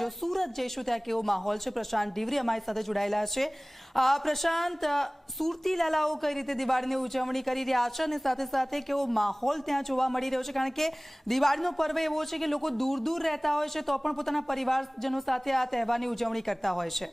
જો સુરત જઈશું ત્યાં કેવો માહોલ છે? પ્રશાંત ડીવરી અમારી સાથે જોડાયેલા છે. પ્રશાંત સુરતી લાલાઓ કઈ રીતે દિવાળીની ઉજવણી કરી રહ્યા છે અને સાથે સાથે કેવો માહોલ ત્યાં જોવા મળી રહ્યો છે? કારણ કે દિવાળીનો પર્વ એવો છે કે લોકો દૂર દૂર રહેતા હોય છે, તો પણ પોતાના પરિવારજનો સાથે આ તહેવારની ઉજવણી કરતા હોય છે.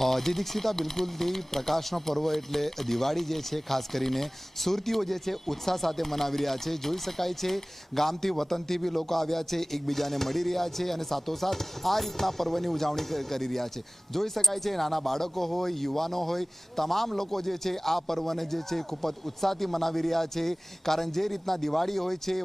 જી દીક્ષિતા બિલકુલથી પ્રકાશનો પર્વ એટલે દિવાળી જે છે, ખાસ કરીને સુરતીઓ જે છે, ઉત્સાહ સાથે મનાવી રહ્યા છે. જોઈ શકાય છે, ગામથી વતનથી બી લોકો આવ્યા છે, એકબીજાને મળી રહ્યા છે અને સાથોસાથ આ રીતના પર્વની ઉજવણી કરી રહ્યા છે. જોઈ શકાય છે, નાના બાળકો હોય, યુવાનો હોય, તમામ લોકો જે છે, આ પર્વને જે છે, ખૂબ જ ઉત્સાહથી મનાવી રહ્યા છે. કારણ જે રીતના દિવાળી હોય છે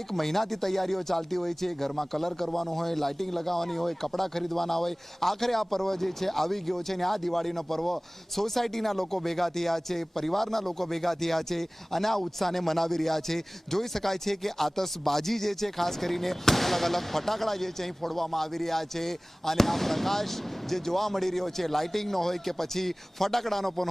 એક મહિનાથી તૈયારીઓ ચાલતી હોય છે. ઘરમાં કલર કરવાનો હોય, લાઇટિંગ લગાવવાની હોય, કપડાં ખરીદવાના હોય, આખરે આ પર્વ જે છે, આવી ગયો છે અને આ દિવાળીનો પર્વ સોસાયટીના લોકો ભેગા થયા છે, પરિવારના લોકો ભેગા થયા છે અને આ ઉત્સાહને મનાવી રહ્યા છે. જોઈ શકાય છે કે આતશબાજી જે છે, ખાસ કરીને અલગ અલગ ફટાકડા જે છે અહીં ફોડવામાં આવી રહ્યા છે અને આ પ્રકાશ જે જોવા મળી રહ્યો છે, લાઇટિંગનો હોય કે પછી ફટાકડાનો પણ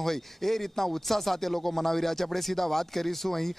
હોય, એ રીતના ઉત્સાહ સાથે લોકો મનાવી રહ્યા છે. આપણે સીધા વાત કરીશું અહીં.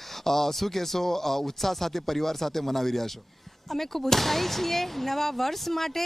શું કહેશો? ઉત્સાહ સાથે, પરિવાર સાથે મનાવી રહ્યા છો? અમે ખૂબ ઉત્સાહી છીએ નવા વર્ષ માટે.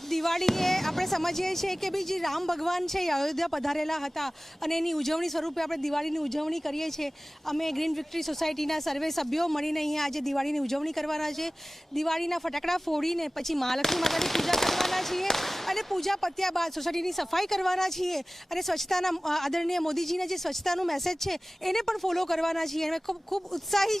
દિવાળીએ આપણે સમજીએ છીએ કે ભાઈ જે રામ ભગવાન છે એ અયોધ્યા પધારેલા હતા અને એની ઉજવણી સ્વરૂપે આપણે દિવાળીની ઉજવણી કરીએ છીએ. અમે ગ્રીન વિક્ટરી સોસાયટીના સર્વે સભ્યો મળીને અહીંયા આજે દિવાળીની ઉજવણી કરવાના છે. દિવાળીના ફટાકડા ફોડીને પછી મહાલક્ષ્મી માતાની પૂજા કરવાના છીએ અને પૂજા પત્યા બાદ સોસાયટીની સફાઈ કરવાના છીએ અને સ્વચ્છતાના આદરણીય મોદીજીના જે સ્વચ્છતાનું મેસેજ છે એને પણ ફોલો કરવાના છીએ. અમે ખૂબ ખૂબ ઉત્સાહી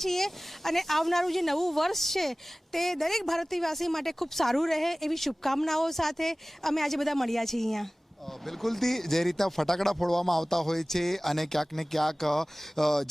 છીએ અને આવનારું જે નવું વર્ષ છે તે દરેક ભારતીયવાસી માટે ખૂબ સારું રહે એવી શુભકામનાઓ સાથે અમે આજે બધા મળ્યા છીએ અહીંયા. બિલકુલથી જે રીતના ફટાકડા ફોડવામાં આવતા હોય છે અને ક્યાંક ને ક્યાંક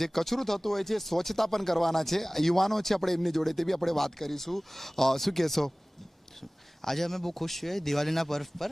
જે કચરું થતું હોય છે સ્વચ્છતા પણ કરવાના છે. યુવાનો છે આપણે એમની જોડે તે બી આપણે વાત કરીશું. શું કહેશો? આજે અમે બહુ ખુશ છીએ દિવાળીના પર્વ પર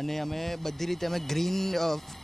અને અમે બધી રીતે અમે ગ્રીન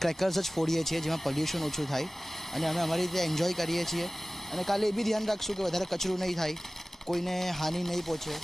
ક્રેકર્સ જ ફોડીએ છીએ જેમાં પોલ્યુશન ઓછું થાય અને અમે અમારી રીતે એન્જોય કરીએ છીએ. અને કાલે એ બી ધ્યાન રાખશું કે વધારે કચરું નહીં થાય. કોઈને હાનિ નહીં પહોંચે.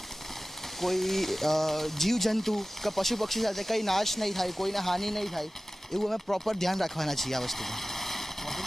કોઈ જીવજંતુ કે પશુ પક્ષી સાથે કંઈ નાશ નહીં થાય, કોઈને હાનિ નહીં થાય, એવું અમે પ્રોપર ધ્યાન રાખવાના છીએ આ વસ્તુમાં.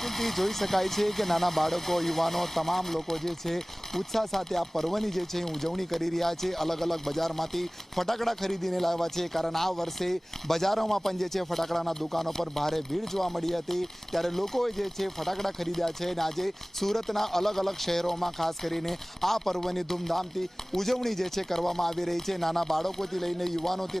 બિલકુલથી જોઈ શકાય છે કે નાના બાળકો, યુવાનો, તમામ લોકો જે છે, ઉત્સાહ સાથે આ પર્વની જે છે ઉજવણી કરી રહ્યા છે. અલગ અલગ બજારમાંથી ફટાકડા ખરીદીને લાવ્યા છે. કારણ આ વર્ષે બજારોમાં પણ જે છે ફટાકડાના દુકાનો પર ભારે ભીડ જોવા મળી હતી. ત્યારે લોકોએ જે છે ફટાકડા ખરીદ્યા છે અને આજે સુરતના અલગ અલગ શહેરોમાં ખાસ કરીને આ પર્વની ધૂમધામથી ઉજવણી જે છે કરવામાં આવી રહી છે. નાના બાળકોથી લઈને યુવાનોથી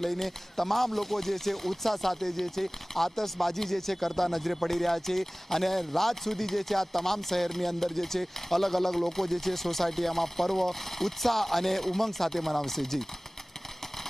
લઈને તમામ લોકો જે છે ઉત્સાહ સાથે જે છે આતશબાજી જે છે કરતા નજરે પડી રહ્યા છે. અને રાત સુધી જે છે આ તમામ શહેરની અંદર જે છે અલગ અલગ લોકો જે છે સોસાયટી આમાં પર્વ, ઉત્સાહ અને ઉમંગ સાથે મનાવશે. જી.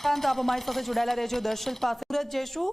પ્રશાંત, આપ અમારી સાથે જોડાયેલા રહેજો. દર્શન પાસે સુરત જઈશું.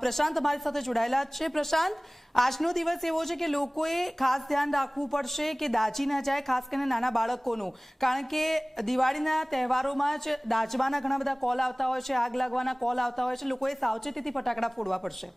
પ્રશાંત અમારી સાથે જોડાયેલા છે. પ્રશાંત, આજનો દિવસ એવો છે કે લોકોએ ખાસ ધ્યાન રાખવું પડશે કે દાજી ના જાય, ખાસ કરીને નાના બાળકોનું. કારણ કે દિવાળીના તહેવારોમાં જ દાજવાના ઘણા બધા કોલ આવતા હોય છે, આગ લાગવાના કોલ આવતા હોય છે. લોકોએ સાવચેતીથી ફટાકડા ફોડવા પડશે.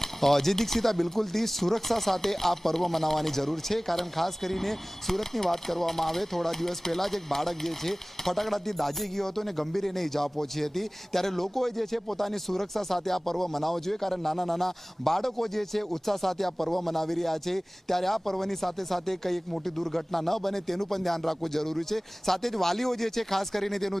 જે દીક્ષિતા બિલકુલથી સુરક્ષા સાથે આ પર્વ મનાવવાની જરૂર છે, કારણ ખાસ કરીને સુરતની વાત કરવામાં આવે, થોડા દિવસ પહેલાં જ એક બાળક જે છે, ફટાકડાથી દાજી ગયો હતો અને ગંભીર એને ઈજા પહોંચી હતી. ત્યારે લોકોએ જે છે, પોતાની સુરક્ષા સાથે આ પર્વ મનાવવો જોઈએ, કારણ નાના નાના બાળકો જે છે, ઉત્સાહ સાથે આ પર્વ મનાવી રહ્યા છે. ત્યારે આ પર્વની સાથે સાથે કંઈ એક મોટી દુર્ઘટના ન બને, તેનું પણ ધ્યાન રાખવું જરૂરી છે. સાથે જ વાલીઓ જે છે, ખાસ કરીને તેનું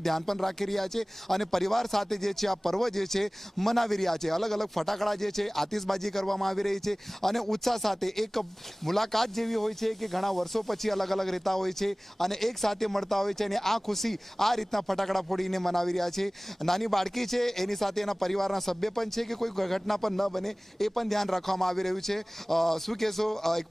ધ્યાન પણ રાખી રહ્યા છે અને પરિવાર સાથે જે છે, આ પર્વ જે છે, મનાવી રહ્યા છે. અલગ અલગ ફટાકડા જે છે, આતિશબાજી કરવામાં આવી રહી છે અને ઉત્સાહ સાથે એક મુલાકાત જેવી હોય છે કે ઘણા વર્ષો પછી અલગ અલગ રહેતા હોય છે અને એક સાથે મળતા હોય છે અને આ ખુશી આ રીતના ફટાકડા ફોડીને મનાવી રહ્યા છે નાની બાળકી છે એની સાથે એના પરિવારના સભ્ય પણ છે કે કોઈ ઘટના પણ ન બને એ પણ ધ્યાન રાખવામાં આવી રહ્યું છે અ, શું કહેશો અ, એક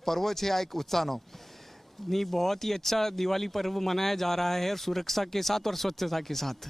પર્વ છે આ એક ઉત્સાહનો नहीं बहुत ही अच्छा दिवाली पर्व मनाया जा रहा है सुरक्षा के साथ और स्वच्छता के साथ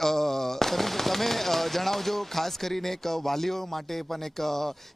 અ, તમે જણાવજો ખાસ કરીને એક વાલીઓ માટે પણ એક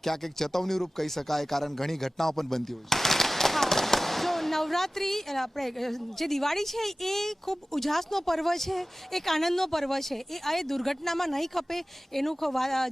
ક્યાંક એક ચેતવણીરૂપ કહી શકાય કારણ ઘણી ઘટનાઓ પણ બનતી હોય છે. નવરાત્રિ આપણે જે દિવાળી છે એ ખૂબ ઉજાસનો પર્વ છે, એક આનંદનો પર્વ છે. એ આ એ દુર્ઘટનામાં નહીં ખપે. એનું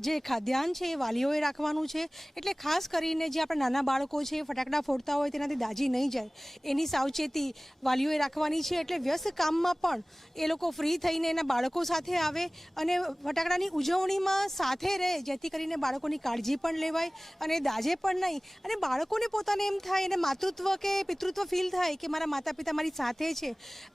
જે ખાદ્યાન્ન છે એ વાલીઓએ રાખવાનું છે. એટલે ખાસ કરીને જે આપણા નાના બાળકો છે, ફટાકડા ફોડતા હોય તેનાથી દાજી નહીં જાય. એની સાવચેતી વાલીઓએ રાખવાની છે. એટલે વ્યસ્ત કામમાં પણ એ લોકો ફ્રી થઈને એના બાળકો સાથે આવે અને ફટાકડાની ઉજવણીમાં સાથે રહે, જેથી કરીને બાળકોની કાળજી પણ લેવાય અને દાજે પણ નહીં. અને બાળકોને પોતાને એમ થાય અને માતૃત્વ કે પિતૃત્વ ફીલ થાય કે મારા માતા પિતા મારી સાથે છે.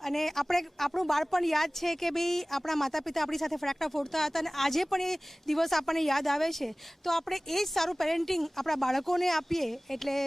અને આપણે આપણું બાળપણ યાદ છે કે ભાઈ આપણા માતા પિતા આપણી સાથે ફટાકડા ફોડતા હતા અને આજે પણ એ દિવસ આપણને યાદ આવે છે. તો આપણે એ જ સારું પેરેન્ટિંગ આપણા બાળકોને આપીએ એટલે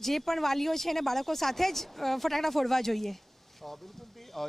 જે પણ વાલીઓ છે એને બાળકો સાથે જ ફટાકડા ફોડવા જોઈએ.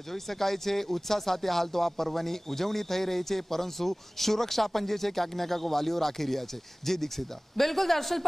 જોઈ શકાય છે ઉત્સાહ સાથે હાલ તો આ પર્વની ઉજવણી થઈ રહી છે પરંતુ સુરક્ષા પણ જે છે ક્યાંક ને ક્યાંક વાલીઓ રાખી રહ્યા છે. જે દીક્ષિતા. બિલકુલ દર્શલ